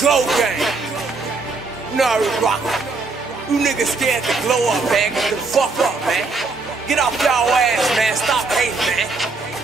Glo Gang. You know how we rock. You niggas scared to glow up, man. Get the fuck up, man. Get off y'all ass, man. Stop hating, man.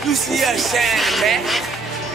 You see us shining, man.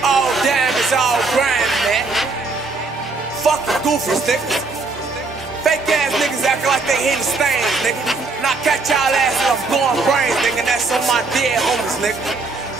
All diamonds, all grind, man. Fuck the goofies, niggas. Fake ass niggas acting like they hit the stains, nigga. Now catch y'all asses, I'm going brains, nigga. That's on my dead homies, nigga.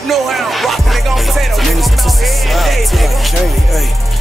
You know how I'm rockin', nigga. I'm say the Menace to society, I can't, ayy.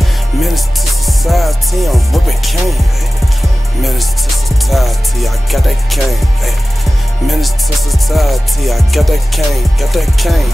Menace to society, I'm whipping cane. Menace to society, I got that cane, ayy. Menace to society, I got that cane, got that cane.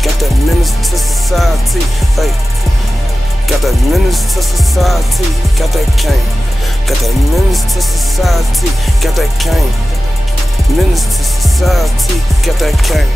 Got that menace to society. Got that menace to society, got that cane. Got that menace to society, got that cane. Menace to society, got that cane.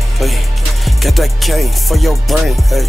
Got that cane for your brain, hey.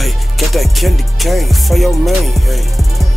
Hey, got that candy cane for your main, hey.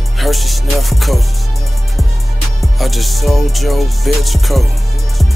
Sold your bitch coat,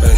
hey.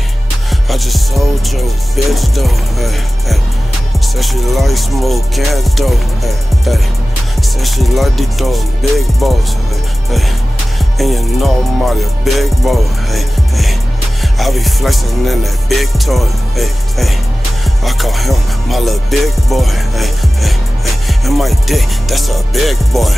I just sold your bitch dough, hey, hey. Said she like smoking dope, hey, hey. Said she like the dope, big boss, hey, hey. And you know I'm out big boy, hey, hey. I be flexing in that big toy, hey, hey. I call him my little big boy. Hey, hey, hey. And my dick, that's a big boy.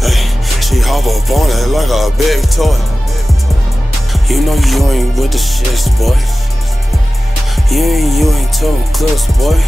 Hey, she hop up on it like a big toy. You know you ain't with the shits, boy. You ain't, you ain't talking clips, boy.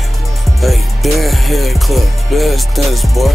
Hey, bend head clip, bend status, boy.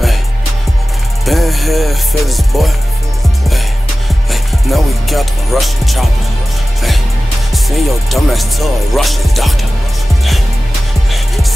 Hey, bend head fitness, boy. Hey, hey, now we got the Russian chopper. Hey, send your dumbass to a Russian doctor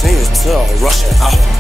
sing it to a Russian opera.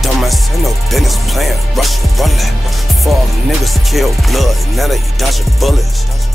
Dumbass ain't no business playing Russian roulette. Fall niggas kill blood, now they dodging bullets.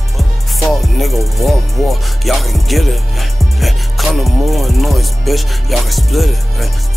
Fall nigga want war, y'all can get it. Hey, come to more noise, bitch, y'all can split it.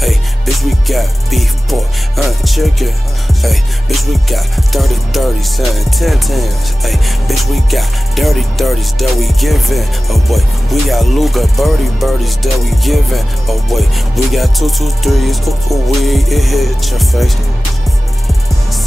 Hey, bitch, we got beef, pork, and chicken. Hey, bitch, we got 30 30s and 10 10s. Hey, bitch, we got dirty 30s that we giving away. We got Luga birdie birdies that we giving away. We got two two threes, ooh, ooh, we it hit your face.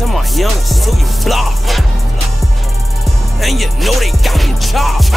Of my youngest to you block. And you know they got me chopped.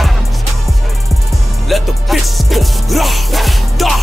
Let the bitches go. Rah, da.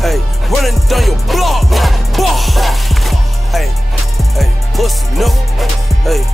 Hey, running down your block. Bah. Hey, hey, pussy, no. Hey,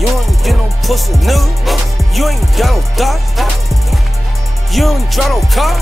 you ain't get no pussy, no. You ain't got no dot. You ain't drive no car.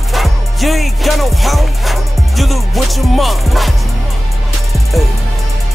You ain't got no house. You live with your mom. Hey,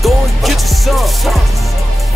go and get your son.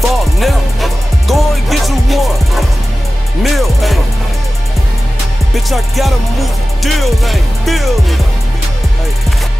Fuck, nigga. Go and get you one. Meal, hey. Bitch, I gotta move deal, ain't building. Hey.